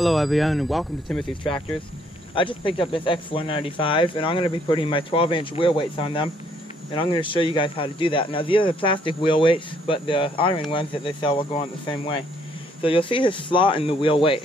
Hello everyone and welcome to Timothy's Tractors. I just picked up this X195 and I'm going to be putting my 12 inch wheel weights on them and I'm going to show you guys how to do that. Now these are the plastic wheel weights but the iron ones that they sell will go on the same way. So you'll see his slot in the wheel weight.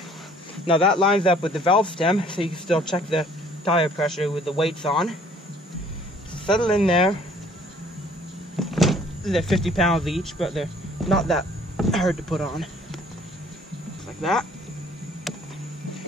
Now that lines up with the valve stem so you can still check the tire pressure with the weights on. Settle in there. They're 50 pounds each but they're not that hard to put on. Like that.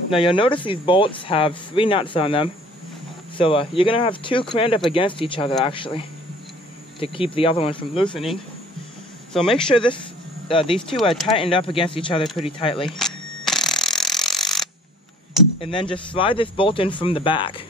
Now you'll notice these bolts have three nuts on them. So uh, you're going to have two crammed up against each other actually to keep the other one from loosening. So make sure this uh, these two are tightened up against each other pretty tightly. And then just slide this bolt in from the back.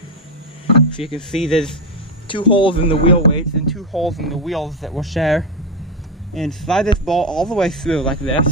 So you can see there's two holes in the wheel weights and two holes in the wheels that will share. And slide this bolt all the way through like this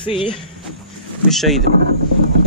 see, let me show you the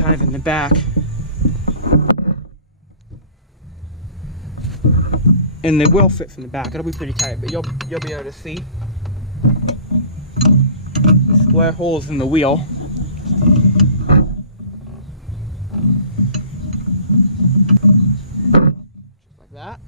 kind of in the back. And they will fit from the back. It'll be pretty tight, but you'll you'll be able to see the square holes in the wheel. Just like that.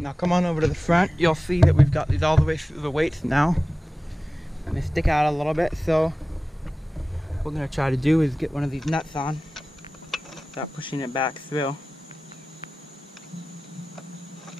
Now come on over to the front. You'll see that we've got these all the way through the weights now they stick out a little bit. So what we're going to try to do is get one of these nuts on. Start pushing it back through.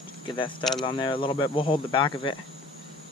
Just get that started on there a little bit. We'll hold the back of it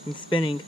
from spinning.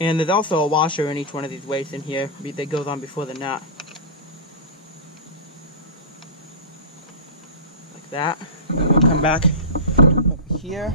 And there's also a washer in each one of these weights in here that goes on before the nut. Like that. And we'll come back up here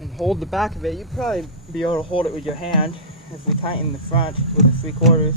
and hold the back of it, you'd probably be able to hold it with your hand if we tighten the front with the three quarters.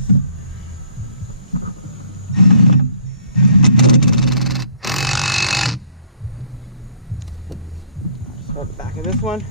The back of this one.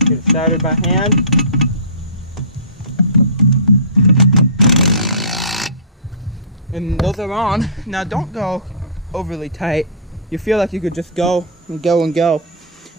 Get it started by hand. And those are on. Now don't go overly tight. You feel like you could just go and go and go.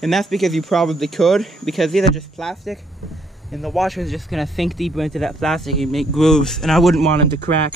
And that's because you probably could, because these are just plastic, and the washer is just gonna sink deeper into that plastic and make grooves, and I wouldn't want them to crack.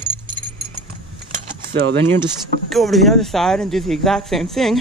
So then you just go over to the other side and do the exact same thing.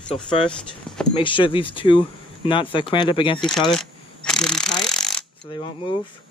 So first, make sure these two nuts are crammed up against each other. Get them tight so they won't move.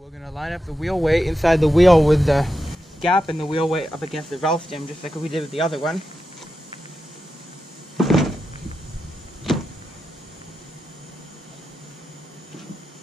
We're gonna line up the wheel weight inside the wheel with the gap in the wheel weight up against the valve stem, just like we did with the other one.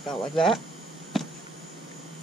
About like that.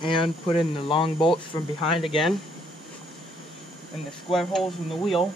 And put in the long bolts from behind again. And the square holes in the wheel.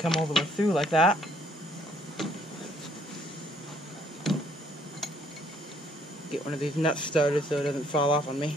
Come all the way through like that. Get one of these nuts started so it doesn't fall off on me.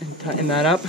And tighten that up.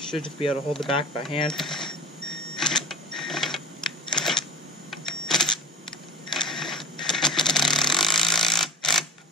Should just be able to hold the back by hand.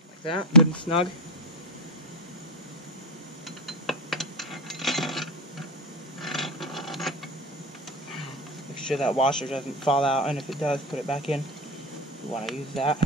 Like that, good and snug. Sure that washer doesn't fall out and if it does put it back in. You want to use that?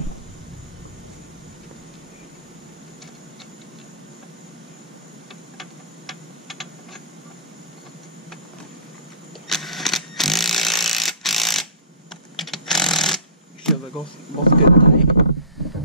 Make sure they're both good and tight.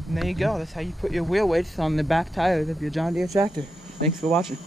And there you go. That's how you put your wheel weights on the back tires of your John Deere tractor. Thanks for watching